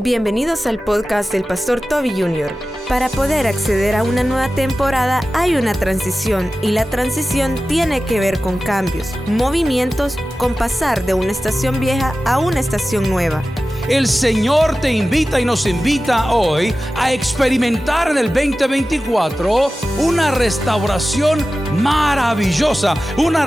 Bienvenidos al podcast del Pastor Toby Jr. Para poder acceder a una nueva temporada hay una transición y la transición tiene que ver con cambios, movimientos, con pasar de una estación vieja a una estación nueva. El Señor te invita y nos invita hoy a experimentar en el 2024 una restauración maravillosa, una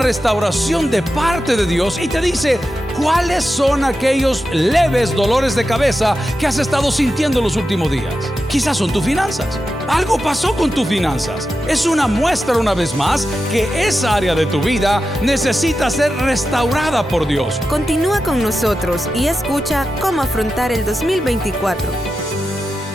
restauración de parte de Dios y te dice, ¿Cuáles son aquellos leves dolores de cabeza que has estado sintiendo los últimos días? Quizás son tus finanzas. Algo pasó con tus finanzas. Es una muestra una vez más que esa área de tu vida necesita ser restaurada por Dios. Continúa con nosotros y escucha cómo afrontar el 2024.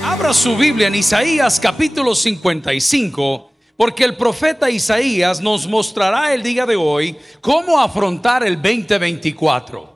Abra su Biblia en Isaías capítulo 55 porque el profeta Isaías nos mostrará el día de hoy cómo afrontar el 2024.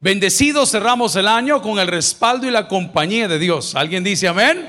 Bendecidos cerramos el año con el respaldo y la compañía de Dios. ¿Alguien dice amén?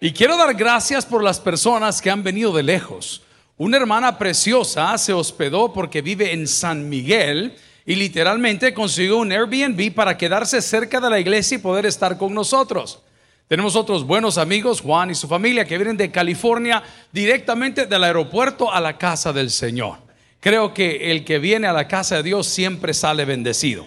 Y quiero dar gracias por las personas que han venido de lejos. Una hermana preciosa se hospedó porque vive en San Miguel y literalmente consiguió un Airbnb para quedarse cerca de la iglesia y poder estar con nosotros. Tenemos otros buenos amigos, Juan y su familia, que vienen de California directamente del aeropuerto a la casa del Señor. Creo que el que viene a la casa de Dios siempre sale bendecido.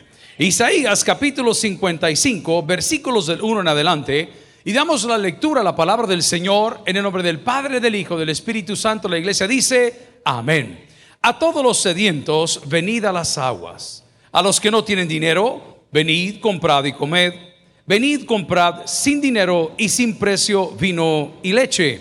Isaías capítulo 55, versículos del 1 en adelante, y damos la lectura a la palabra del Señor en el nombre del Padre, del Hijo, del Espíritu Santo. La iglesia dice, amén. A todos los sedientos, venid a las aguas. A los que no tienen dinero, venid, comprad y comed. Venid, comprad sin dinero y sin precio vino y leche.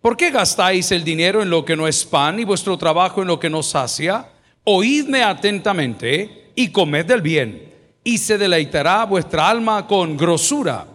¿Por qué gastáis el dinero en lo que no es pan y vuestro trabajo en lo que no sacia? Oídme atentamente y comed del bien, y se deleitará vuestra alma con grosura.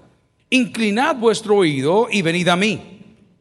Inclinad vuestro oído y venid a mí.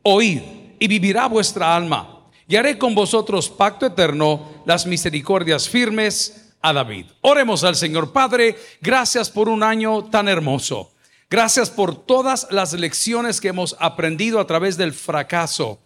Oíd y vivirá vuestra alma. Y haré con vosotros pacto eterno, las misericordias firmes a David. Oremos al Señor Padre, gracias por un año tan hermoso. Gracias por todas las lecciones que hemos aprendido a través del fracaso.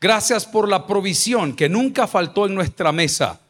Gracias por la provisión que nunca faltó en nuestra mesa.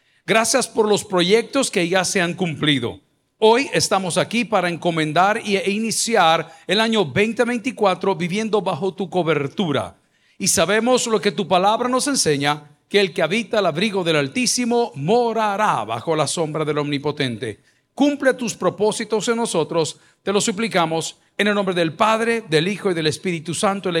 Gracias por los proyectos que ya se han cumplido. Hoy estamos aquí para encomendar e iniciar el año 2024 viviendo bajo tu cobertura. Y sabemos lo que tu palabra nos enseña, que el que habita el abrigo del Altísimo morará bajo la sombra del Omnipotente. Cumple tus propósitos en nosotros, te lo suplicamos en el nombre del Padre, del Hijo y del Espíritu Santo. La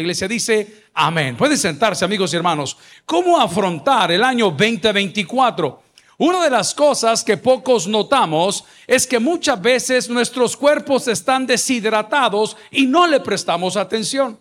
iglesia dice, amén. Pueden sentarse amigos y hermanos. ¿Cómo afrontar el año 2024? Una de las cosas que pocos notamos es que muchas veces nuestros cuerpos están deshidratados y no le prestamos atención.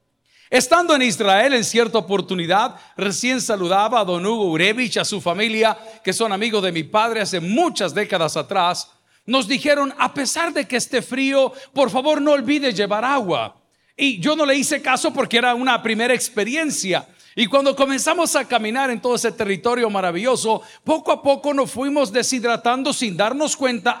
Estando en Israel en cierta oportunidad, recién saludaba a don Hugo Urevich, a su familia, que son amigos de mi padre hace muchas décadas atrás. Nos dijeron, a pesar de que esté frío, por favor no olvide llevar agua. Y yo no le hice caso porque era una primera experiencia. Y cuando comenzamos a caminar en todo ese territorio maravilloso, poco a poco nos fuimos deshidratando sin darnos cuenta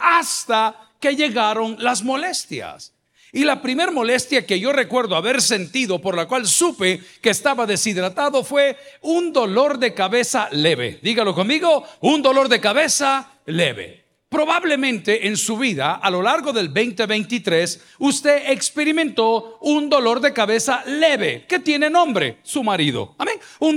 hasta que llegaron las molestias. Y la primer molestia que yo recuerdo haber sentido, por la cual supe que estaba deshidratado, fue un dolor de cabeza leve. Dígalo conmigo, un dolor de cabeza leve. Probablemente en su vida, a lo largo del 2023, usted experimentó un dolor de cabeza leve, que tiene nombre, su marido. Amén. Un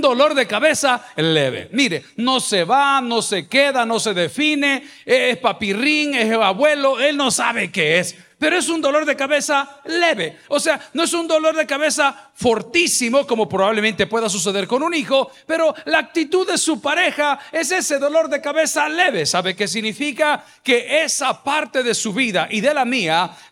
dolor de cabeza leve. Mire, no se va, no se queda, no se define, es papirrín, es abuelo, él no sabe qué es pero es un dolor de cabeza leve. O sea, no es un dolor de cabeza fortísimo como probablemente pueda suceder con un hijo, pero la actitud de su pareja es ese dolor de cabeza leve. ¿Sabe qué significa? Que esa parte de su vida y de la mía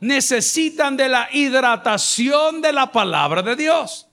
necesitan de la hidratación de la palabra de Dios.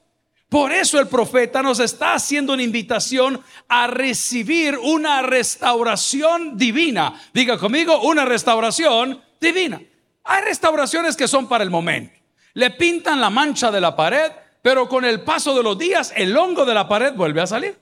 Por eso el profeta nos está haciendo una invitación a recibir una restauración divina. Diga conmigo, una restauración divina. Hay restauraciones que son para el momento. Le pintan la mancha de la pared, pero con el paso de los días el hongo de la pared vuelve a salir.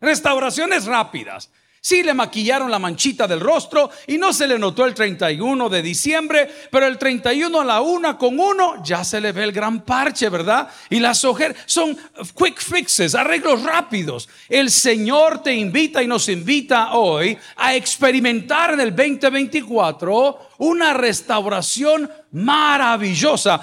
Restauraciones rápidas. Sí le maquillaron la manchita del rostro y no se le notó el 31 de diciembre, pero el 31 a la una con uno ya se le ve el gran parche, ¿verdad? Y las ojeras son quick fixes, arreglos rápidos. El Señor te invita y nos invita hoy a experimentar en el 2024 una restauración maravillosa,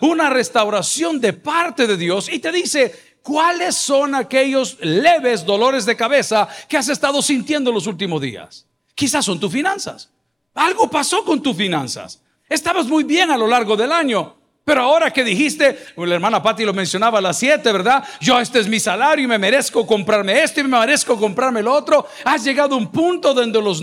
una restauración de parte de Dios y te dice, ¿Cuáles son aquellos leves dolores de cabeza que has estado sintiendo en los últimos días? Quizás son tus finanzas. Algo pasó con tus finanzas. Estabas muy bien a lo largo del año. Pero ahora que dijiste, la hermana Patti lo mencionaba a las 7, ¿verdad? Yo este es mi salario y me merezco comprarme esto y me merezco comprarme lo otro. Has llegado a un punto donde los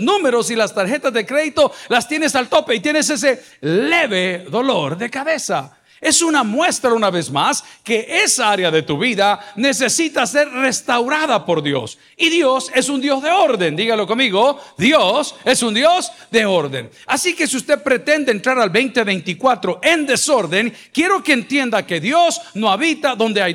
números y las tarjetas de crédito las tienes al tope y tienes ese leve dolor de cabeza. Es una muestra una vez más que esa área de tu vida necesita ser restaurada por Dios. Y Dios es un Dios de orden, dígalo conmigo, Dios es un Dios de orden. Así que si usted pretende entrar al 2024 en desorden, quiero que entienda que Dios no habita donde hay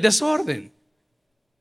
desorden.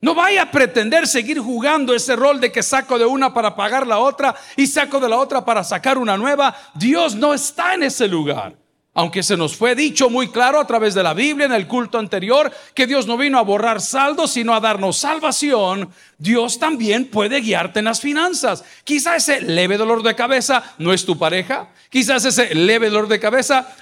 No vaya a pretender seguir jugando ese rol de que saco de una para pagar la otra y saco de la otra para sacar una nueva. Dios no está en ese lugar. Aunque se nos fue dicho muy claro a través de la Biblia en el culto anterior que Dios no vino a borrar saldos, sino a darnos salvación, Dios también puede guiarte en las finanzas. Quizá ese leve dolor de cabeza no es tu pareja, quizás ese leve dolor de cabeza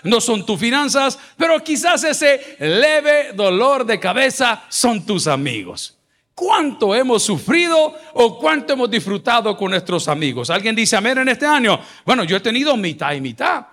no son tus finanzas, pero quizás ese leve dolor de cabeza son tus amigos. ¿Cuánto hemos sufrido o cuánto hemos disfrutado con nuestros amigos? ¿Alguien dice amén en este año? Bueno, yo he tenido mitad y mitad.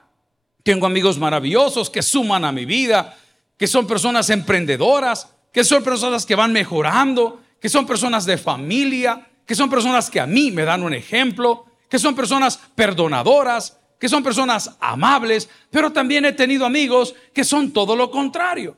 Tengo amigos maravillosos que suman a mi vida, que son personas emprendedoras, que son personas que van mejorando, que son personas de familia, que son personas que a mí me dan un ejemplo, que son personas perdonadoras, que son personas amables, pero también he tenido amigos que son todo lo contrario.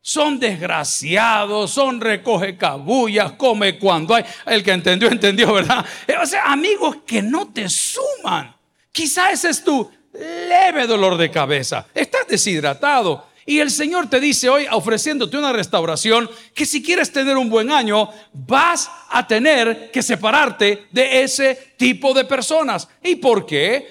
Son desgraciados, son recoge cabullas, come cuando hay. El que entendió, entendió, ¿verdad? O sea, amigos que no te suman. Quizá ese es tu leve dolor de cabeza, estás deshidratado. Y el Señor te dice hoy, ofreciéndote una restauración, que si quieres tener un buen año, vas a tener que separarte de ese tipo de personas. ¿Y por qué?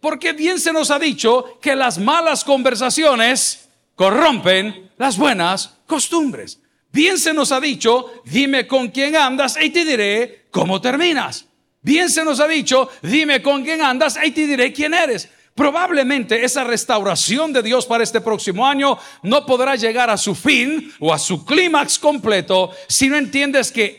Porque bien se nos ha dicho que las malas conversaciones corrompen las buenas costumbres. Bien se nos ha dicho, dime con quién andas y te diré cómo terminas. Bien se nos ha dicho, dime con quién andas y te diré quién eres. Probablemente esa restauración de Dios para este próximo año no podrá llegar a su fin o a su clímax completo si no entiendes que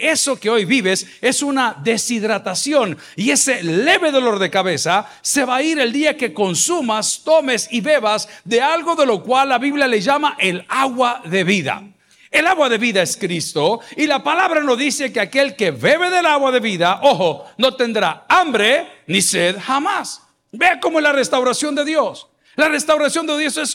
eso que hoy vives es una deshidratación y ese leve dolor de cabeza se va a ir el día que consumas, tomes y bebas de algo de lo cual la Biblia le llama el agua de vida. El agua de vida es Cristo y la palabra nos dice que aquel que bebe del agua de vida, ojo, no tendrá hambre ni sed jamás. Vea cómo es la restauración de Dios. La restauración de Dios es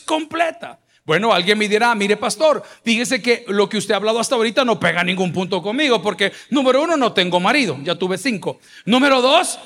completa. Bueno, alguien me dirá, mire pastor, fíjese que lo que usted ha hablado hasta ahorita no pega ningún punto conmigo, porque número uno, no tengo marido, ya tuve cinco. Número dos,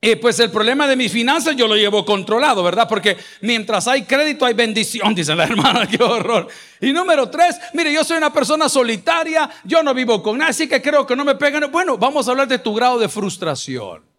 eh, pues el problema de mis finanzas yo lo llevo controlado, ¿verdad? Porque mientras hay crédito hay bendición, dice la hermana, qué horror. Y número tres, mire, yo soy una persona solitaria, yo no vivo con nadie, así que creo que no me pegan. Bueno, vamos a hablar de tu grado de frustración.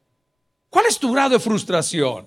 ¿Cuál es tu grado de frustración?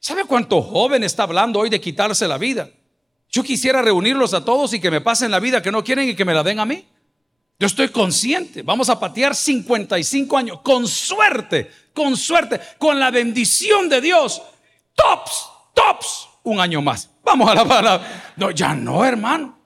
¿Sabe cuánto joven está hablando hoy de quitarse la vida? Yo quisiera reunirlos a todos y que me pasen la vida que no quieren y que me la den a mí. Yo estoy consciente, vamos a patear 55 años, con suerte, con suerte, con la bendición de Dios. Tops, tops, un año más. Vamos a la palabra. No, ya no, hermano.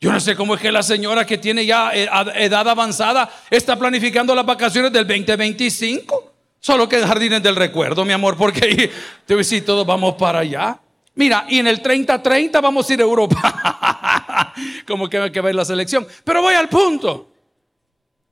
Yo no sé cómo es que la señora que tiene ya edad avanzada está planificando las vacaciones del 2025. Solo que en jardines del recuerdo, mi amor, porque ahí te voy todos vamos para allá. Mira, y en el 30-30 vamos a ir a Europa. Como que que ver la selección. Pero voy al punto.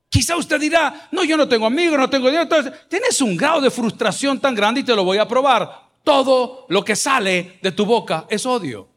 Quizá usted dirá, no, yo no tengo amigos, no tengo dinero. Tienes un grado de frustración tan grande y te lo voy a probar. Todo lo que sale de tu boca es odio.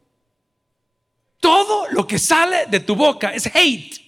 Todo lo que sale de tu boca es hate.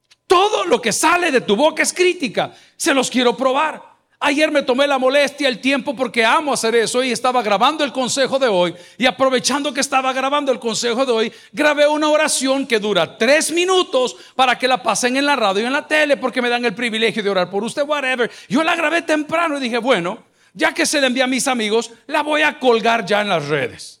Todo lo que sale de tu boca es crítica. Se los quiero probar. Ayer me tomé la molestia, el tiempo, porque amo hacer eso y estaba grabando el consejo de hoy. Y aprovechando que estaba grabando el consejo de hoy, grabé una oración que dura tres minutos para que la pasen en la radio y en la tele, porque me dan el privilegio de orar por usted, whatever. Yo la grabé temprano y dije, bueno, ya que se la envía a mis amigos, la voy a colgar ya en las redes.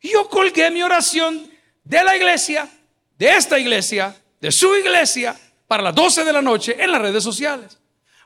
Y yo colgué mi oración de la iglesia, de esta iglesia, de su iglesia, para las 12 de la noche en las redes sociales.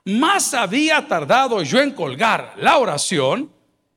Más había tardado yo en colgar la oración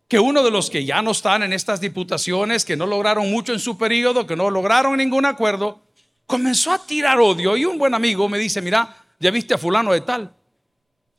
que uno de los que ya no están en estas diputaciones, que no lograron mucho en su periodo, que no lograron ningún acuerdo, comenzó a tirar odio y un buen amigo me dice, mira, ya viste a fulano de tal,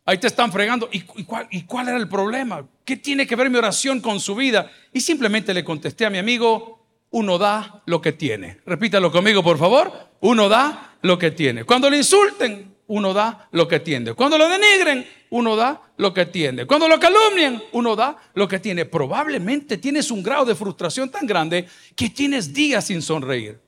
ahí te están fregando, ¿Y, cuál, ¿y cuál era el problema? ¿Qué tiene que ver mi oración con su vida? Y simplemente le contesté a mi amigo, uno da lo que tiene. Repítalo conmigo, por favor, uno da lo que tiene. Cuando le insulten, uno da lo que tiene. Cuando lo denigren, uno da lo que tiene. Cuando lo calumnien, uno da lo que tiene. Probablemente tienes un grado de frustración tan grande que tienes días sin sonreír.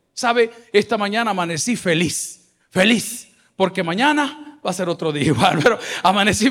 ¿Sabe? Esta mañana amanecí feliz, feliz, porque mañana va a ser otro día igual, pero amanecí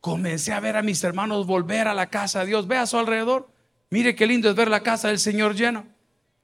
Comencé a ver a mis hermanos volver a la casa de Dios. Ve a su alrededor. Mire qué lindo es ver la casa del Señor lleno.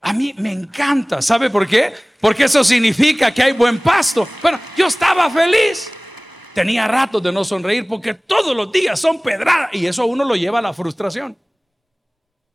A mí me encanta. ¿Sabe por qué? Porque eso significa que hay buen pasto. Bueno, yo estaba feliz. Tenía ratos de no sonreír porque todos los días son pedradas y eso a uno lo lleva a la frustración.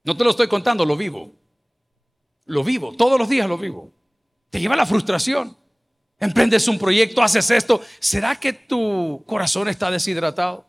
No te lo estoy contando, lo vivo. Lo vivo, todos los días lo vivo. Te lleva a la frustración. Emprendes un proyecto, haces esto. ¿Será que tu corazón está deshidratado?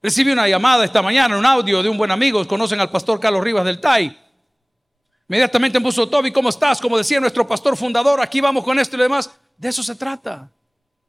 Recibí una llamada esta mañana, un audio de un buen amigo. Conocen al pastor Carlos Rivas del TAI. Inmediatamente me puso Toby, ¿cómo estás? Como decía nuestro pastor fundador, aquí vamos con esto y lo demás. De eso se trata.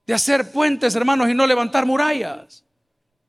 De hacer puentes, hermanos, y no levantar murallas.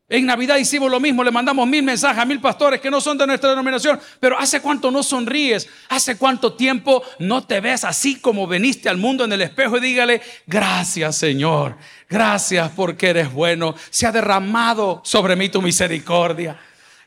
En Navidad hicimos lo mismo, le mandamos mil mensajes a mil pastores que no son de nuestra denominación, pero ¿hace cuánto no sonríes? ¿Hace cuánto tiempo no te ves así como veniste al mundo en el espejo y dígale, gracias Señor, gracias porque eres bueno, se ha derramado sobre mí tu misericordia.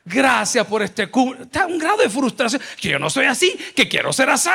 Gracias por este Está un grado de frustración. Que yo no soy así, que quiero ser así.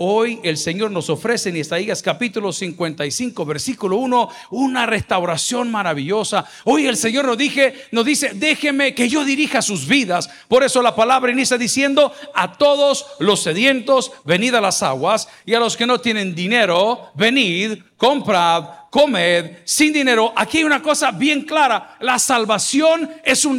Hoy el Señor nos ofrece en Isaías capítulo 55, versículo 1, una restauración maravillosa. Hoy el Señor nos, dije, nos dice, déjeme que yo dirija sus vidas. Por eso la palabra inicia diciendo, a todos los sedientos, venid a las aguas, y a los que no tienen dinero, venid, comprad comed sin dinero. Aquí hay una cosa bien clara. La salvación es un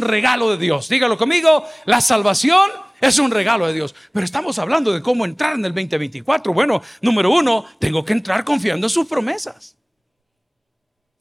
regalo de Dios. Dígalo conmigo. La salvación es un regalo de Dios. Pero estamos hablando de cómo entrar en el 2024. Bueno, número uno, tengo que entrar confiando en sus promesas.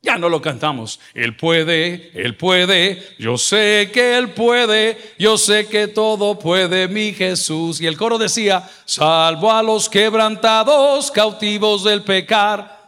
Ya no lo cantamos. Él puede, Él puede, yo sé que Él puede, yo sé que todo puede mi Jesús. Y el coro decía, salvo a los quebrantados, cautivos del pecar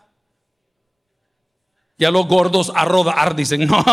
y a los gordos a rodar, dicen. No.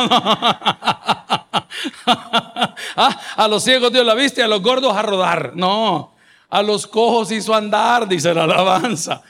Ah, a los ciegos Dios la viste, a los gordos a rodar. No. A los cojos hizo andar, dice la alabanza.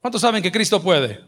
¿Cuántos saben que Cristo puede?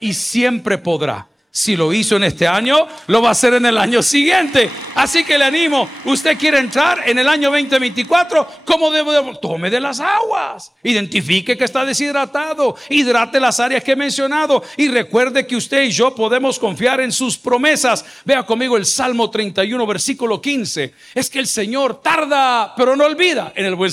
Y siempre podrá. Si lo hizo en este año, lo va a hacer en el año siguiente. Así que le animo, usted quiere entrar en el año 2024, ¿cómo debo? Tome de las aguas, identifique que está deshidratado, hidrate las áreas que he mencionado y recuerde que usted y yo podemos confiar en sus promesas. Vea conmigo el Salmo 31, versículo 15. Es que el Señor tarda, pero no olvida, en el buen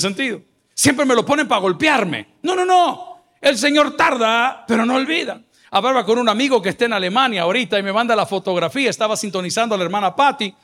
sentido. Siempre me lo ponen para golpearme. No, no, no. El Señor tarda, pero no olvida hablaba con un amigo que está en Alemania ahorita y me manda la fotografía, estaba sintonizando a la hermana Patty.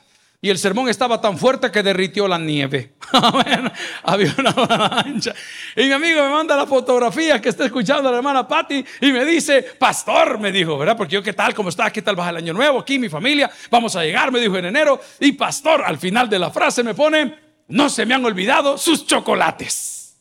Y el sermón estaba tan fuerte que derritió la nieve. Había una mancha. Y mi amigo me manda la fotografía que está escuchando a la hermana Patty y me dice, pastor, me dijo, ¿verdad? Porque yo, ¿qué tal? ¿Cómo está? ¿Qué tal va el año nuevo? Aquí mi familia, vamos a llegar, me dijo en enero. Y pastor, al final de la frase me pone, no se me han olvidado sus chocolates.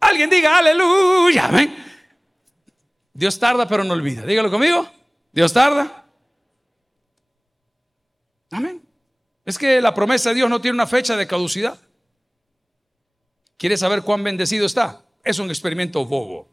Alguien diga, aleluya. ¿ven? Dios tarda, pero no olvida. Dígalo conmigo. Dios tarda. Amén. Es que la promesa de Dios no tiene una fecha de caducidad. ¿Quiere saber cuán bendecido está? Es un experimento bobo.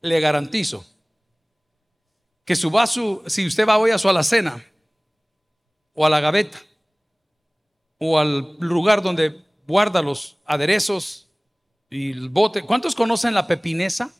Le garantizo que su vaso, si usted va hoy a su alacena o a la gaveta o al lugar donde guarda los aderezos y el bote, ¿cuántos conocen la pepinesa?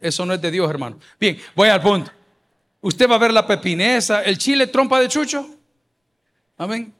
Eso no es de Dios, hermano. Bien, voy al punto. Usted va a ver la pepinesa, el chile trompa de chucho. Amén.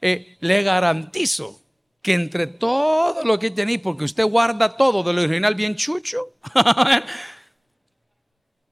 Eh, le garantizo que entre todo lo que tenéis, porque usted guarda todo de lo original bien chucho,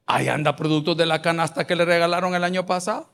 ahí anda productos de la canasta que le regalaron el año pasado.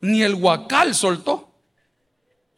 Ni el guacal soltó.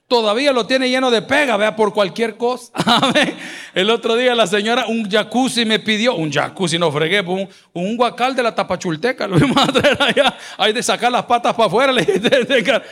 Todavía lo tiene lleno de pega, vea, por cualquier cosa. El otro día la señora, un jacuzzi me pidió, un jacuzzi, no fregué, un, un guacal de la tapachulteca, lo vimos a traer allá, hay de sacar las patas para afuera.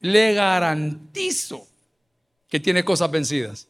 Le, garantizo que tiene cosas vencidas.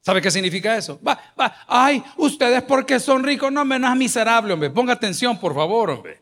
¿Sabe qué significa eso? Va, va, ay, ustedes porque son ricos, no, menos miserable, hombre. Ponga atención, por favor, hombre.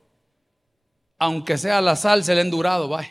Aunque sea la sal, se le ha endurado, va.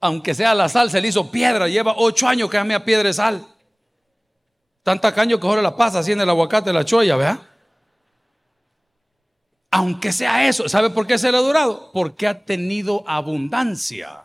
Aunque sea la sal, se le hizo piedra. Lleva ocho años que a piedra de sal. Tanta caño que ahora la pasa haciendo el aguacate la choya, ¿verdad? Aunque sea eso, ¿sabe por qué se le ha durado? Porque ha tenido abundancia.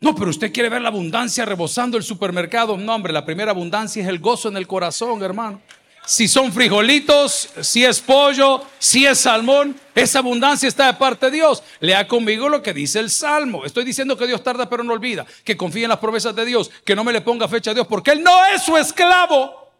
No, pero usted quiere ver la abundancia rebosando el supermercado. No, hombre, la primera abundancia es el gozo en el corazón, hermano. Si son frijolitos, si es pollo, si es salmón, esa abundancia está de parte de Dios. Lea conmigo lo que dice el Salmo. Estoy diciendo que Dios tarda pero no olvida, que confíe en las promesas de Dios, que no me le ponga fecha a Dios, porque Él no es su esclavo.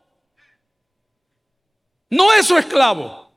No es su esclavo.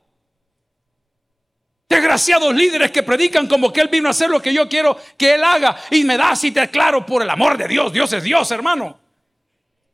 Desgraciados líderes que predican como que Él vino a hacer lo que yo quiero que Él haga y me da así te claro por el amor de Dios. Dios es Dios, hermano.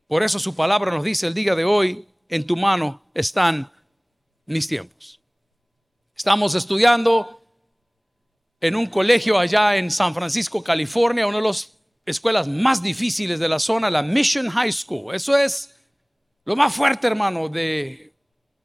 Por eso su palabra nos dice el día de hoy, en tu mano están mis tiempos. Estamos estudiando en un colegio allá en San Francisco, California, una de las escuelas más difíciles de la zona, la Mission High School. Eso es lo más fuerte, hermano, de,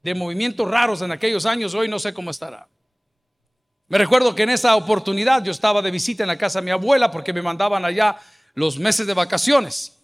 de movimientos raros en aquellos años. Hoy no sé cómo estará. Me recuerdo que en esa oportunidad yo estaba de visita en la casa de mi abuela porque me mandaban allá los meses de vacaciones.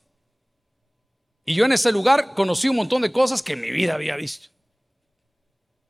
Y yo en ese lugar conocí un montón de cosas que en mi vida había visto.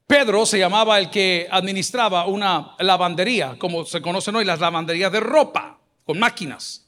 Pedro se llamaba el que administraba una lavandería, como se conocen hoy las lavanderías de ropa, con máquinas.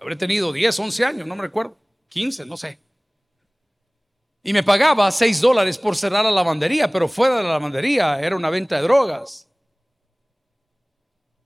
Habré tenido 10, 11 años, no me recuerdo, 15, no sé. Y me pagaba 6 dólares por cerrar la lavandería, pero fuera de la lavandería era una venta de drogas.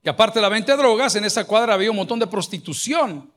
Y aparte de la venta de drogas, en esa cuadra había un montón de prostitución.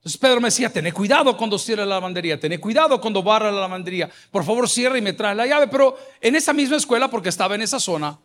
Entonces Pedro me decía, tené cuidado cuando cierre la lavandería, tené cuidado cuando barra la lavandería, por favor cierre y me trae la llave. Pero en esa misma escuela, porque estaba en esa zona,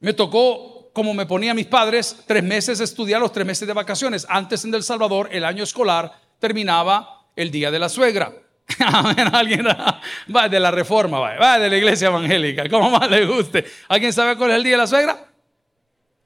me tocó, como me ponía mis padres, tres meses estudiar los tres meses de vacaciones. Antes en El Salvador, el año escolar terminaba el día de la suegra. Alguien va de la reforma, va de la iglesia evangélica, como más le guste. ¿Alguien sabe cuál es el día de la suegra?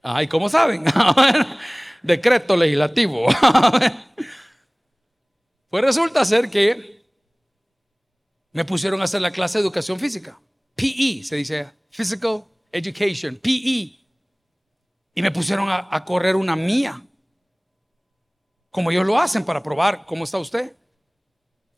Ay, ¿cómo saben? Decreto legislativo. pues resulta ser que me pusieron a hacer la clase de educación física. PE se dice, Physical Education, PE. Y me pusieron a, a correr una mía. Como ellos lo hacen para probar cómo está usted.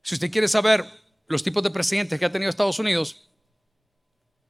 Si usted quiere saber los tipos de presidentes que ha tenido Estados Unidos,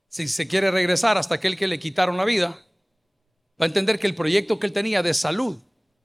si se quiere regresar hasta aquel que le quitaron la vida, va a entender que el proyecto que él tenía de salud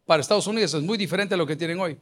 para Estados Unidos es muy diferente a lo que tienen hoy.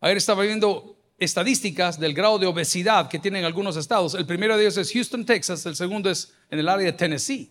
Ayer estaba viendo estadísticas del grado de obesidad que tienen algunos estados. El primero de ellos es Houston, Texas, el segundo es en el área de Tennessee,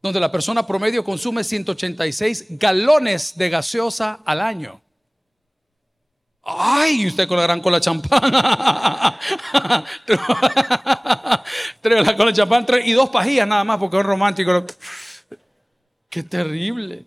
donde la persona promedio consume 186 galones de gaseosa al año. Ay, usted con la gran cola champán. Trae la cola champán y dos pajillas nada más porque es romántico. Qué terrible.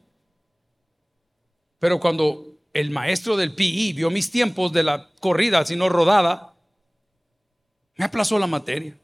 Pero cuando el maestro del PI vio mis tiempos de la corrida, sino rodada, me aplazó la materia.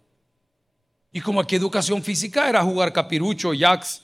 Y como aquí educación física era jugar capirucho, jacks,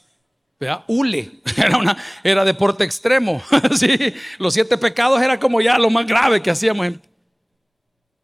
hule, era, una, era deporte extremo. sí, los siete pecados era como ya lo más grave que hacíamos.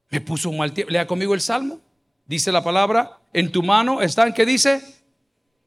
Me puso un mal tiempo. Lea conmigo el salmo. Dice la palabra, en tu mano están, ¿qué dice?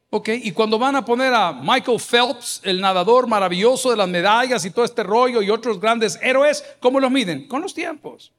Ok, y cuando van a poner a Michael Phelps, el nadador maravilloso de las medallas y todo este rollo y otros grandes héroes, ¿cómo los miden? Con los tiempos.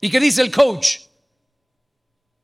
¿Y qué dice el coach?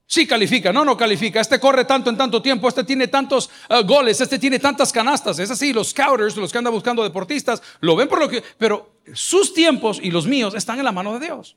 Sí califica, no, no califica. Este corre tanto en tanto tiempo, este tiene tantos uh, goles, este tiene tantas canastas. Es así, los scouters, los que andan buscando deportistas, lo ven por lo que... Pero sus tiempos y los míos están en la mano de Dios.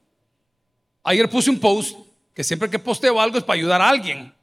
Ayer puse un post que siempre que posteo algo es para ayudar a alguien.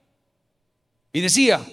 Y decía,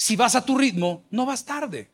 si vas a tu ritmo, no vas tarde.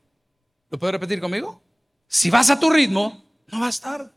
¿Lo puedo repetir conmigo? Si vas a tu ritmo, no vas tarde.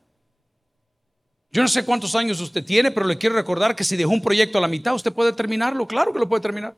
Yo no sé cuántos años usted tiene, pero le quiero recordar que si dejó un proyecto a la mitad, usted puede terminarlo. Claro que lo puede terminar.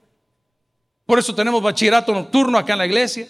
Por eso tenemos bachillerato nocturno acá en la iglesia.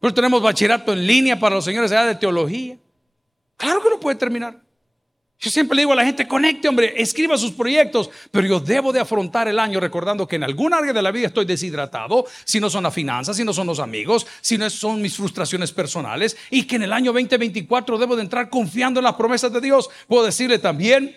Pero tenemos bachillerato en línea para los señores de teología. Claro que no puede terminar. Yo siempre le digo a la gente, conecte, hombre, escriba sus proyectos, pero yo debo de afrontar el año recordando que en algún área de la vida estoy deshidratado, si no son las finanzas, si no son los amigos, si no son mis frustraciones personales, y que en el año 2024 debo de entrar confiando en las promesas de Dios. Puedo decirle también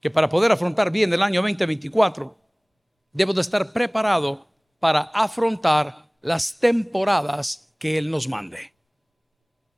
que para poder afrontar bien el año 2024, debo de estar preparado para afrontar las temporadas que Él nos mande.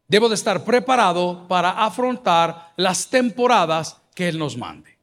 Debo de estar preparado para afrontar las temporadas que Él nos mande.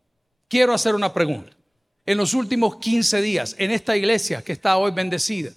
Quiero hacer una pregunta. En los últimos 15 días, en esta iglesia que está hoy bendecida,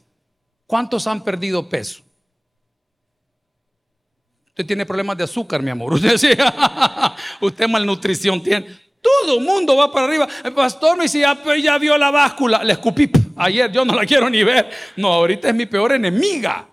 ¿cuántos han perdido peso? Usted tiene problemas de azúcar, mi amor. Usted, usted malnutrición tiene. Todo el mundo va para arriba. El pastor me dice, ya, ya vio la báscula. Le escupí ayer, yo no la quiero ni ver. No, ahorita es mi peor enemiga.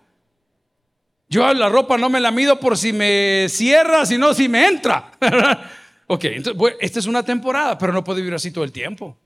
Yo la ropa no me la mido por si me cierra, sino si me entra. ok, entonces, esta es una temporada, pero no puedo vivir así todo el tiempo.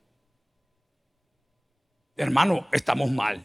Hermano, estamos mal.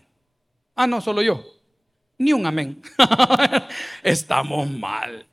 Ah, no, solo yo. Ni un amén. estamos mal.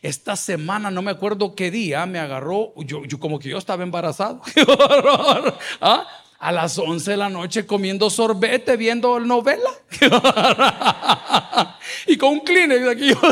Esta semana, no me acuerdo qué día, me agarró, yo, yo como que yo estaba embarazado. ¿Ah? A las 11 de la noche comiendo sorbete, viendo novela. y con un Kleenex aquí.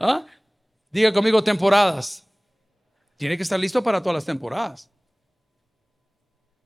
¿Ah? Diga conmigo temporadas. Tiene que estar listo para todas las temporadas.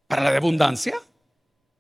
Para la de abundancia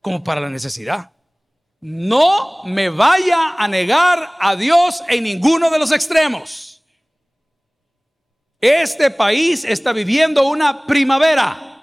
como para la necesidad. No me vaya a negar a Dios en ninguno de los extremos. Este país está viviendo una primavera.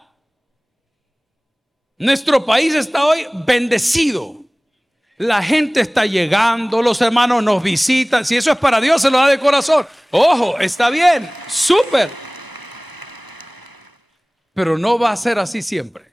Nuestro país está hoy bendecido. La gente está llegando, los hermanos nos visitan. Si eso es para Dios, se lo da de corazón. Ojo, está bien, súper. Pero no va a ser así siempre.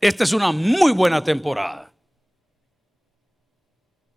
Esta es una muy buena temporada.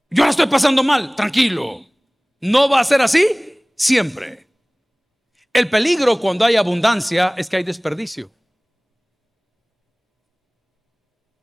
Yo la estoy pasando mal, tranquilo. No va a ser así siempre. El peligro cuando hay abundancia es que hay desperdicio.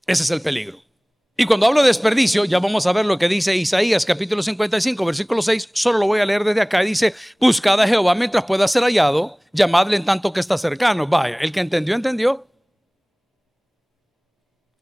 Ese es el peligro. Y cuando hablo de desperdicio, ya vamos a ver lo que dice Isaías capítulo 55, versículo 6, solo lo voy a leer desde acá. Dice, buscad a Jehová mientras pueda ser hallado, llamadle en tanto que está cercano. Vaya, el que entendió, entendió.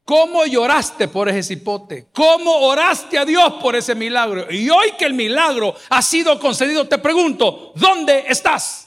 ¿Cómo lloraste por ese cipote? ¿Cómo oraste a Dios por ese milagro? Y hoy que el milagro ha sido concedido, te pregunto, ¿dónde estás?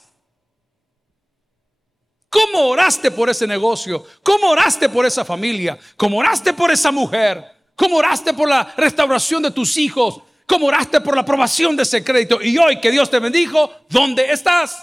¿Cómo oraste por ese negocio? ¿Cómo oraste por esa familia? ¿Cómo oraste por esa mujer? ¿Cómo oraste por la restauración de tus hijos? ¿Cómo oraste por la aprobación de ese crédito? Y hoy que Dios te bendijo, ¿dónde estás?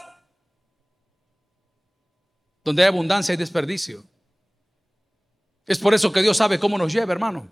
Donde hay abundancia y desperdicio. Es por eso que Dios sabe cómo nos lleva, hermano.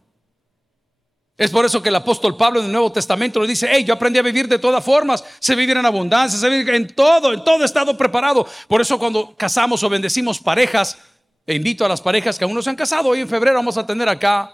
Es por eso que el apóstol Pablo en el Nuevo Testamento le dice, hey, yo aprendí a vivir de todas formas, se vivir en abundancia, se vivir en todo, en todo estado preparado. Por eso cuando casamos o bendecimos parejas, e invito a las parejas que aún no se han casado, hoy en febrero vamos a tener acá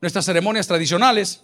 nuestras ceremonias tradicionales,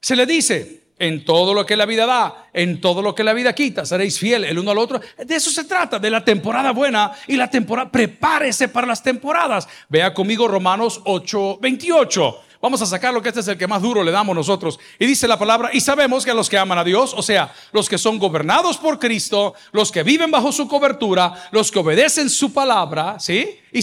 se le dice, en todo lo que la vida da, en todo lo que la vida quita, seréis fiel el uno al otro. De eso se trata, de la temporada buena y la temporada, prepárese para las temporadas. Vea conmigo Romanos 8, 28. Vamos a sacar lo que este es el que más duro le damos nosotros. Y dice la palabra, y sabemos que los que aman a Dios, o sea, los que son gobernados por Cristo, los que viven bajo su cobertura, los que obedecen su palabra, ¿sí? Y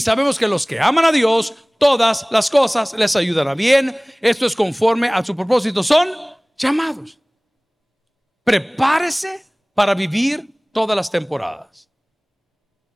sabemos que los que aman a Dios, todas las cosas les ayudan a bien. Esto es conforme a su propósito. Son llamados. Prepárese para vivir todas las temporadas.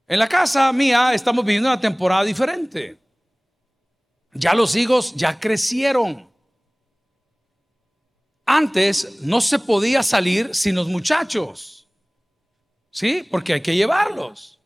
En la casa mía estamos viviendo una temporada diferente. Ya los hijos ya crecieron. Antes no se podía salir sin los muchachos. ¿Sí? Porque hay que llevarlos.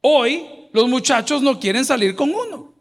Hoy los muchachos no quieren salir con uno.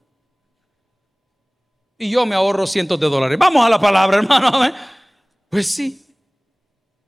Y yo me ahorro cientos de dólares. Vamos a la palabra, hermano. Pues sí.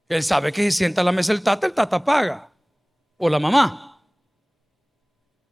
Él sabe que si sienta a la mesa el tata, el tata paga. O la mamá.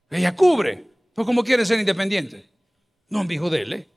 Ella cubre. Pues como quieren ser independientes. No, mi hijo, dele.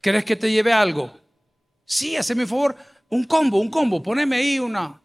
¿Querés que te lleve algo? Sí, hazme un favor, un combo, un combo, poneme ahí una,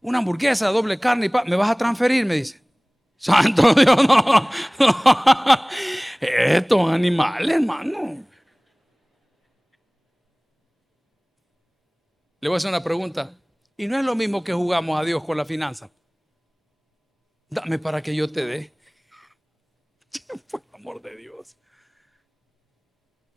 una hamburguesa, doble carne y me vas a transferir, me dice. Santo Dios, no. no. Estos animales, hermano. Le voy a hacer una pregunta. Y no es lo mismo que jugamos a Dios con la finanza. Dame para que yo te dé. Pues,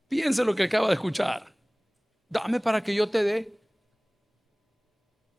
Piense lo que acaba de escuchar. Dame para que yo te dé.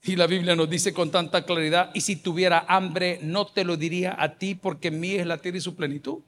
Y la Biblia nos dice con tanta claridad, y si tuviera hambre, no te lo diría a ti, porque mí es la tierra y su plenitud.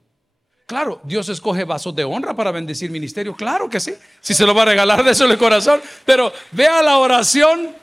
Claro, Dios escoge vasos de honra para bendecir ministerio, claro que sí. Si se lo va a regalar de eso el corazón, pero vea la oración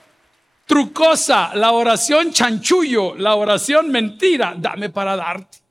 trucosa, la oración chanchullo, la oración mentira, dame para darte.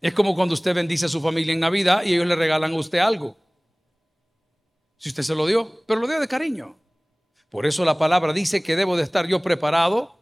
Es como cuando usted bendice a su familia en Navidad y ellos le regalan a usted algo. Si usted se lo dio, pero lo dio de cariño. Por eso la palabra dice que debo de estar yo preparado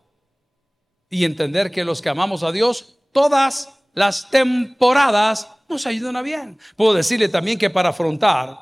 y entender que los que amamos a Dios, todas las temporadas nos ayudan a bien. Puedo decirle también que para afrontar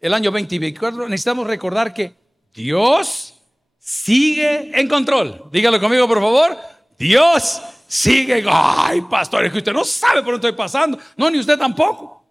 el año 2024 necesitamos recordar que Dios sigue en control. Dígalo conmigo, por favor. Dios sigue. Ay, pastor, es que usted no sabe por dónde estoy pasando. No, ni usted tampoco.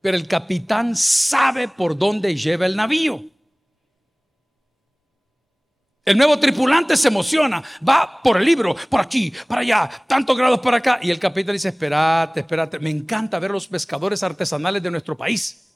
Pero el capitán sabe por dónde lleva el navío. El nuevo tripulante se emociona, va por el libro, por aquí, para allá, tantos grados para acá. Y el capitán dice, espérate, espérate. Me encanta ver los pescadores artesanales de nuestro país.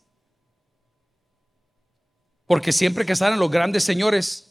Porque siempre que salen los grandes señores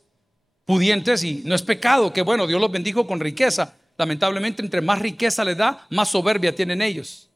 pudientes, y no es pecado, que bueno, Dios los bendijo con riqueza. Lamentablemente, entre más riqueza le da, más soberbia tienen ellos.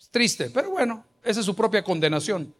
Es triste, pero bueno, esa es su propia condenación.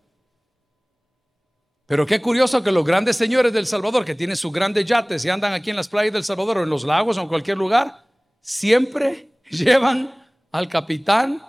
Pero qué curioso que los grandes señores del Salvador, que tienen sus grandes yates y andan aquí en las playas del Salvador o en los lagos o en cualquier lugar, siempre llevan al capitán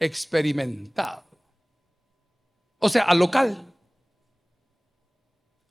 experimentado. O sea, al local.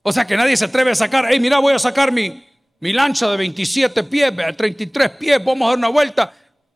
O sea, que nadie se atreve a sacar, hey, mira, voy a sacar mi, lancha de 27 pies, 33 pies, vamos a dar una vuelta.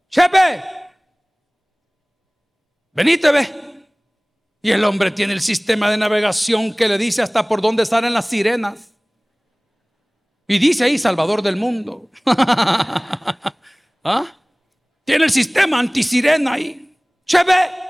Chepe, venite, ve. Y el hombre tiene el sistema de navegación que le dice hasta por dónde salen las sirenas. Y dice ahí Salvador del mundo. ¿Ah? Tiene el sistema antisirena ahí. Cheve.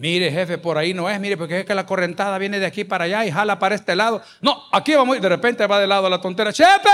Mire, jefe, por ahí no es. Mire, porque es que la correntada viene de aquí para allá y jala para este lado. No, aquí vamos y de repente va de lado a la tontera. Chepe.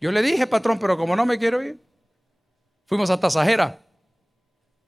Yo le dije, patrón, pero como no me quiero ir, fuimos a Tasajera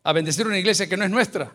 a bendecir una iglesia que no es nuestra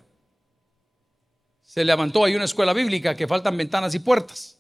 se levantó ahí una escuela bíblica que faltan ventanas y puertas.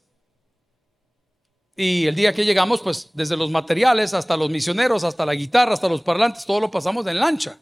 Y el día que llegamos, pues desde los materiales hasta los misioneros, hasta la guitarra, hasta los parlantes, todo lo pasamos en lancha.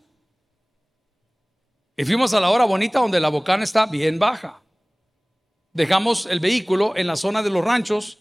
Y fuimos a la hora bonita donde la bocana está bien baja. Dejamos el vehículo en la zona de los ranchos.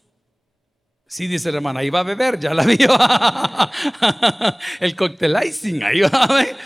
Sí, dice la hermana, ahí va a beber, ya la vio. el coctelizing, ahí va a ver.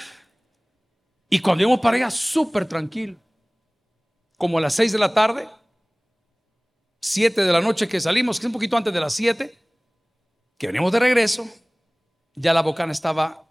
Y cuando íbamos para allá, súper tranquilo como a las 6 de la tarde, 7 de la noche que salimos, que es un poquito antes de las 7, que venimos de regreso, ya la bocana estaba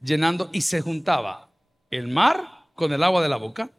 llenando y se juntaba el mar con el agua de la boca.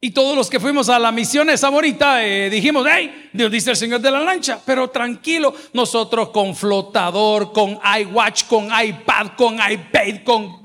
Y todos los que fuimos a la misión esa bonita eh, dijimos, hey, Dios dice el Señor de la lancha, pero tranquilo, nosotros con flotador, con iWatch, con iPad, con iPad, con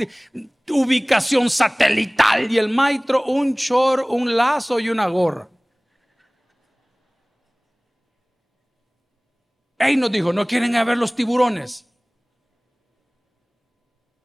ubicación satelital y el maestro un short, un lazo y una gorra. Él nos dijo, ¿no quieren ver los tiburones?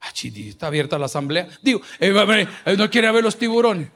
Ah, está abierta la asamblea. Digo, eh, eh, no quiere ver los tiburones.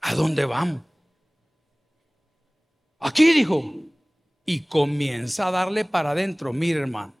¿A dónde vamos? Aquí dijo. Y comienza a darle para adentro. Mire, hermano.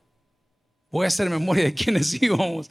Voy a hacer memoria de quiénes íbamos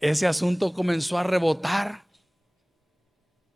ese asunto comenzó a rebotar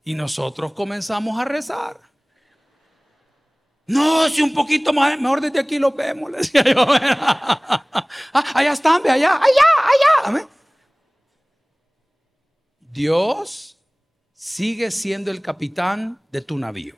y nosotros comenzamos a rezar. No, si un poquito más, mejor desde aquí lo vemos, le decía yo. Ah, allá están, allá, allá, allá. Dios sigue siendo el capitán de tu navío.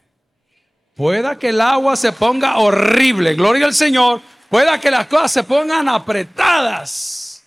Pueda que el agua se ponga horrible, gloria al Señor. Pueda que las cosas se pongan apretadas.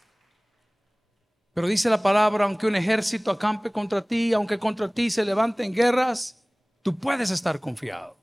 Pero dice la palabra, aunque un ejército acampe contra ti, aunque contra ti se levanten guerras, tú puedes estar confiado.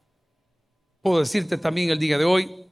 Puedo decirte también el día de hoy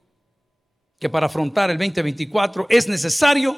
que para afrontar el 2024 es necesario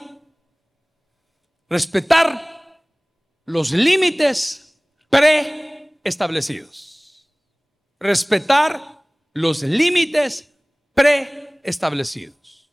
respetar los límites preestablecidos. respetar los límites preestablecidos.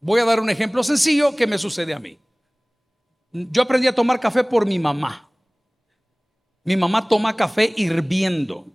Voy a dar un ejemplo sencillo que me sucede a mí. Yo aprendí a tomar café por mi mamá. Mi mamá toma café hirviendo.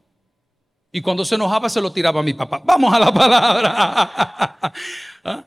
Y cuando se enojaba se lo tiraba a mi papá. Vamos a la palabra. ¿Ah?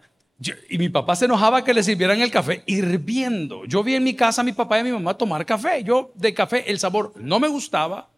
y mi papá se enojaba que le sirvieran el café hirviendo. Yo vi en mi casa a mi papá y a mi mamá tomar café. Yo de café el sabor no me gustaba,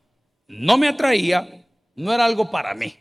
no me atraía, no era algo para mí.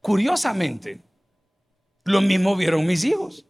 Curiosamente, lo mismo vieron mis hijos.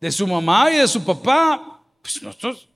De su mamá y de su papá, pues nosotros,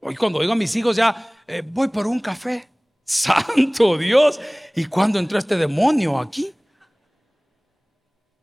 hoy cuando oigo a mis hijos ya, eh, voy por un café. Santo Dios. ¿Y cuándo entró este demonio aquí?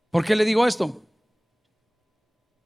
¿Por qué le digo esto?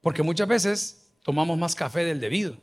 Porque muchas veces tomamos más café del debido.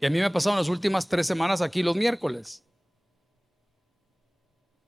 Y a mí me ha pasado en las últimas tres semanas aquí los miércoles.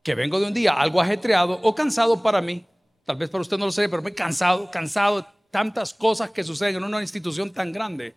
Que vengo de un día algo ajetreado o cansado para mí. Tal vez para usted no lo sé, pero me he cansado, cansado tantas cosas que suceden en una institución tan grande.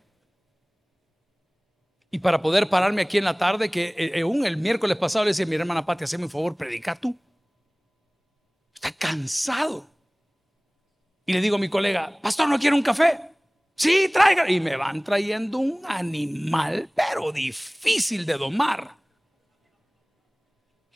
Y para poder pararme aquí en la tarde, que eh, aún el miércoles pasado le decía, mi hermana Pati, hazme un favor, predica tú. Está cansado. Y le digo a mi colega, pastor, ¿no quiere un café? Sí, traiga. Y me van trayendo un animal, pero difícil de domar.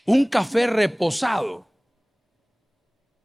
Un café reposado.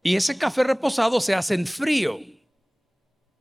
Y ese café reposado se hace en frío.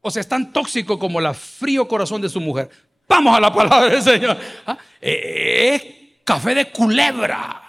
O sea, es tan tóxico como el frío corazón de su mujer. Vamos a la palabra del Señor. ¿Ah? Es café de culebra.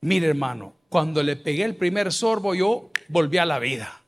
Mire, hermano, cuando le pegué el primer sorbo, yo volví a la vida.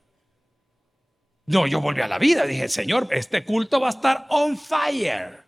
No, yo volví a la vida. Dije, Señor, este culto va a estar on fire.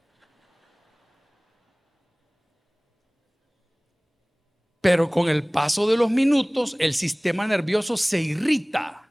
Pero con el paso de los minutos, el sistema nervioso se irrita.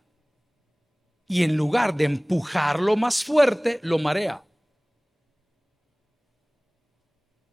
Y en lugar de empujarlo más fuerte, lo marea.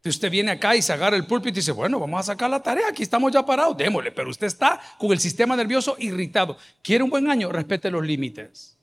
Usted viene acá y se agarra el púlpito y dice, bueno, vamos a sacar la tarea, aquí estamos ya parados, démosle, pero usted está con el sistema nervioso irritado. ¿Quiere un buen año? Respete los límites.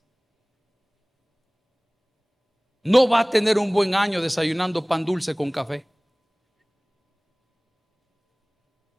No va a tener un buen año desayunando pan dulce con café.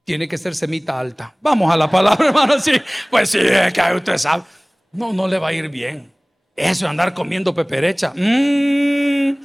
Tiene que ser semita alta. Vamos a la palabra, hermano. Sí, pues sí, que usted sabe. No, no le va a ir bien. Eso andar comiendo peperecha. Mm,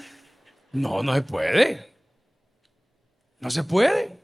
no, no se puede. No se puede.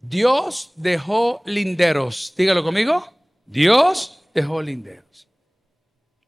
Dios dejó linderos. Dígalo conmigo. Dios dejó linderos.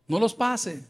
No los pase.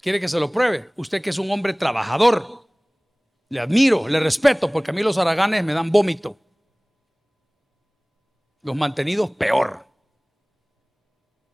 ¿Quiere que se lo pruebe? Usted que es un hombre trabajador. Le admiro, le respeto, porque a mí los araganes me dan vómito. Los mantenidos peor.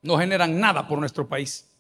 No generan nada por nuestro país.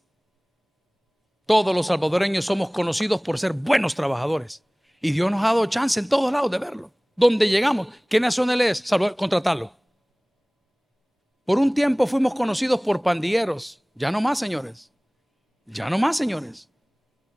Todos los salvadoreños somos conocidos por ser buenos trabajadores. Y Dios nos ha dado chance en todos lados de verlo. Donde llegamos, ¿qué nación él es? contratarlo. Por un tiempo fuimos conocidos por pandilleros. Ya no más, señores. Ya no más, señores.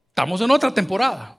Estamos en otra temporada.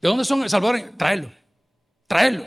¿De dónde son el Salvador? Tráelo. Tráelo.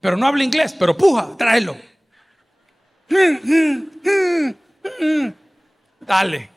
Pero no habla inglés, pero puja, tráelo. Dale.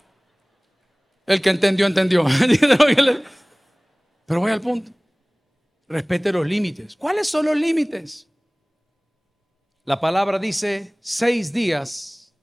El que entendió, entendió. Pero voy al punto. Respete los límites. ¿Cuáles son los límites? La palabra dice, seis días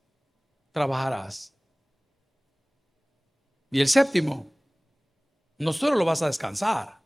trabajarás. Y el séptimo, no solo lo vas a descansar,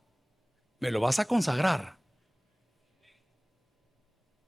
me lo vas a consagrar.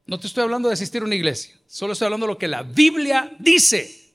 No te estoy hablando de asistir a una iglesia, solo estoy hablando de lo que la Biblia dice.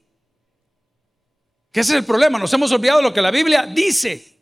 Que ese es el problema, nos hemos olvidado de lo que la Biblia dice.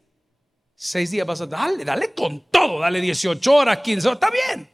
Seis días vas a darle, dale con todo, dale 18 horas, 15 horas, está bien.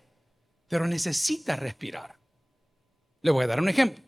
Pero necesitas respirar. Le voy a dar un ejemplo.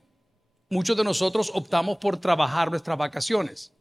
Muchos de nosotros optamos por trabajar nuestras vacaciones.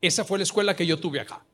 Esa fue la escuela que yo tuve acá.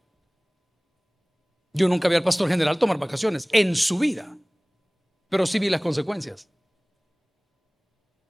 Yo nunca vi al pastor general tomar vacaciones en su vida, pero sí vi las consecuencias.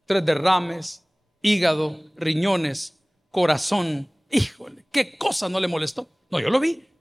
Tres derrames, hígado, riñones, corazón. Híjole, ¿qué cosa no le molestó? No, yo lo vi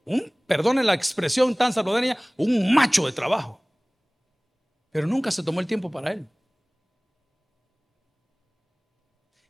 perdone la expresión tan salvadoreña, un macho de trabajo. Pero nunca se tomó el tiempo para él.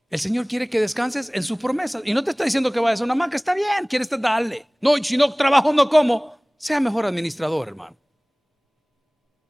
El Señor quiere que descanses en sus promesas. Y no te está diciendo que vayas a una marca, está bien, quieres darle. No, y si no trabajo, no como. Sea mejor administrador, hermano.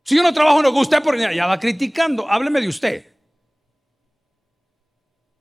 Si yo no trabajo en lo que usted, por ya va criticando. Hábleme de usted.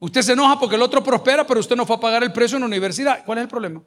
Usted se enoja porque el otro prospera, pero usted no fue a pagar el precio en la universidad. ¿Cuál es el problema?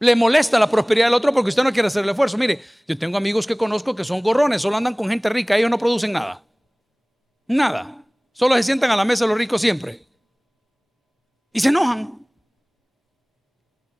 Le molesta la prosperidad del otro porque usted no quiere hacer el esfuerzo. Mire, yo tengo amigos que conozco que son gorrones, solo andan con gente rica, ellos no producen nada. Nada. Solo se sientan a la mesa los ricos siempre. Y se enojan.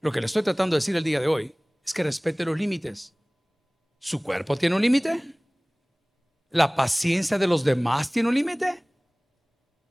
Lo que le estoy tratando de decir el día de hoy es que respete los límites. ¿Su cuerpo tiene un límite? ¿La paciencia de los demás tiene un límite?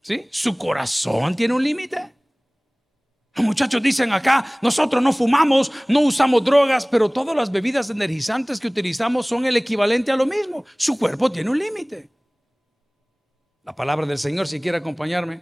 ¿Sí? ¿Su corazón tiene un límite? Muchachos dicen acá, nosotros no fumamos, no usamos drogas, pero todas las bebidas energizantes que utilizamos son el equivalente a lo mismo. Su cuerpo tiene un límite. La palabra del Señor, si quiere acompañarme,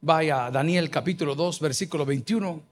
vaya a Daniel capítulo 2, versículo 21,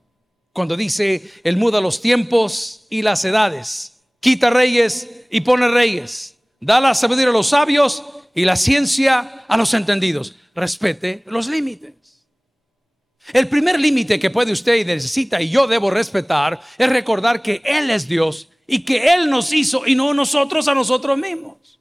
cuando dice, Él muda los tiempos y las edades, quita reyes y pone reyes, da la sabiduría a los sabios y la ciencia a los entendidos. Respete los límites. El primer límite que puede usted y necesita y yo debo respetar es recordar que Él es Dios y que Él nos hizo y no nosotros a nosotros mismos.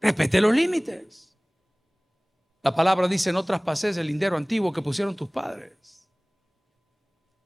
Respete los límites. La palabra dice, no traspases el lindero antiguo que pusieron tus padres.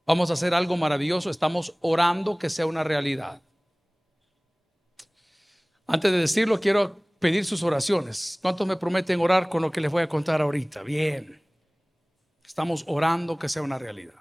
Vamos a hacer algo maravilloso. Estamos orando que sea una realidad. Antes de decirlo, quiero pedir sus oraciones. ¿Cuántos me prometen orar con lo que les voy a contar ahorita? Bien. Estamos orando que sea una realidad.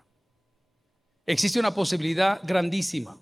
Existe una posibilidad grandísima,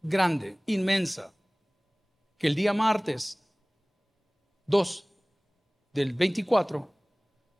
grande, inmensa, que el día martes 2 del 24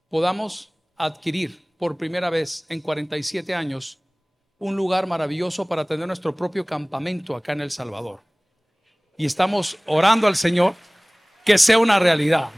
podamos adquirir por primera vez en 47 años un lugar maravilloso para tener nuestro propio campamento acá en El Salvador. Y estamos orando al Señor que sea una realidad.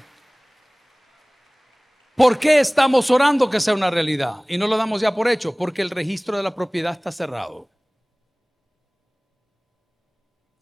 ¿Por qué estamos orando que sea una realidad? Y no lo damos ya por hecho, porque el registro de la propiedad está cerrado.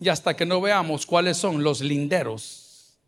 Y hasta que no veamos cuáles son los linderos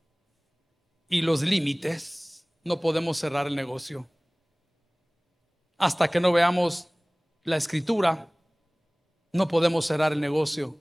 y los límites, no podemos cerrar el negocio. Hasta que no veamos la escritura, no podemos cerrar el negocio.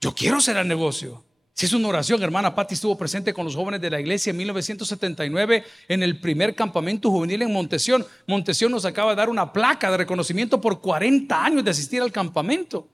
Yo quiero cerrar el negocio. Si es una oración, hermana Patti estuvo presente con los jóvenes de la iglesia en 1979 en el primer campamento juvenil en Montesión. Montesión nos acaba de dar una placa de reconocimiento por 40 años de asistir al campamento.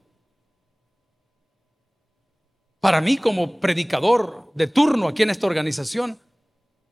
Para mí como predicador de turno aquí en esta organización,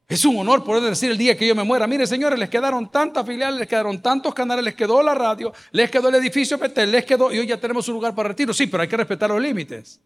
es un honor poder decir el día que yo me muera, mire señores, les quedaron tantas filiales, les quedaron tantos canales, les quedó la radio, les quedó el edificio Petel, les quedó, y hoy ya tenemos un lugar para retiro. Sí, pero hay que respetar los límites.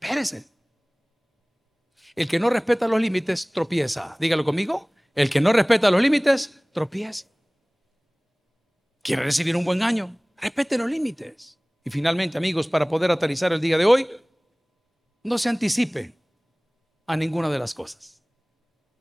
Espérese. El que no respeta los límites tropieza. Dígalo conmigo. El que no respeta los límites tropieza. ¿Quiere recibir un buen año? Respete los límites. Y finalmente, amigos, para poder aterrizar el día de hoy, no se anticipe a ninguna de las cosas.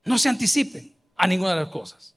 No se anticipe a ninguna de las cosas.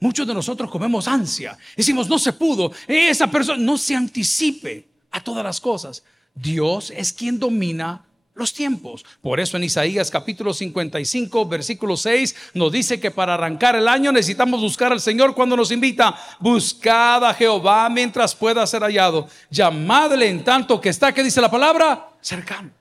Muchos de nosotros comemos ansia. Decimos, no se pudo. Esa persona no se anticipe a todas las cosas. Dios es quien domina los tiempos. Por eso en Isaías capítulo 55, versículo 6 nos dice que para arrancar el año necesitamos buscar al Señor cuando nos invita. Buscad a Jehová mientras pueda ser hallado. Llamadle en tanto que está, que dice la palabra, cercano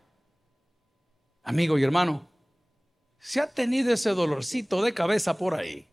amigo y hermano, si ha tenido ese dolorcito de cabeza por ahí,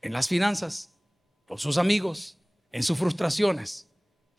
en las finanzas, con sus amigos, en sus frustraciones,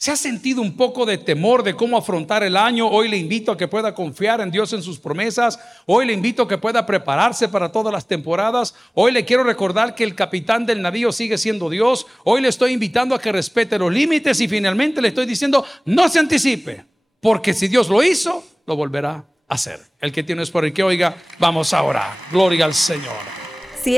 se ha sentido un poco de temor de cómo afrontar el año, hoy le invito a que pueda confiar en Dios en sus promesas, hoy le invito a que pueda prepararse para todas las temporadas, hoy le quiero recordar que el capitán del navío sigue siendo Dios, hoy le estoy invitando a que respete los límites y finalmente le estoy diciendo, no se anticipe, porque si Dios lo hizo, lo volverá hacer. El que tiene es por el que oiga, vamos a orar. Gloria al Señor. Si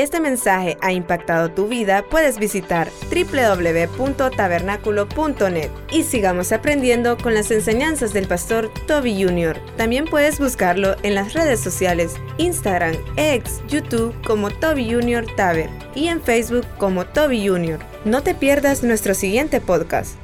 este mensaje ha impactado tu vida, puedes visitar www.tabernaculo.net y sigamos aprendiendo con las enseñanzas del pastor Toby Jr. También puedes buscarlo en las redes sociales, Instagram, X, YouTube como Toby Jr. Taber y en Facebook como Toby Jr. No te pierdas nuestro siguiente podcast.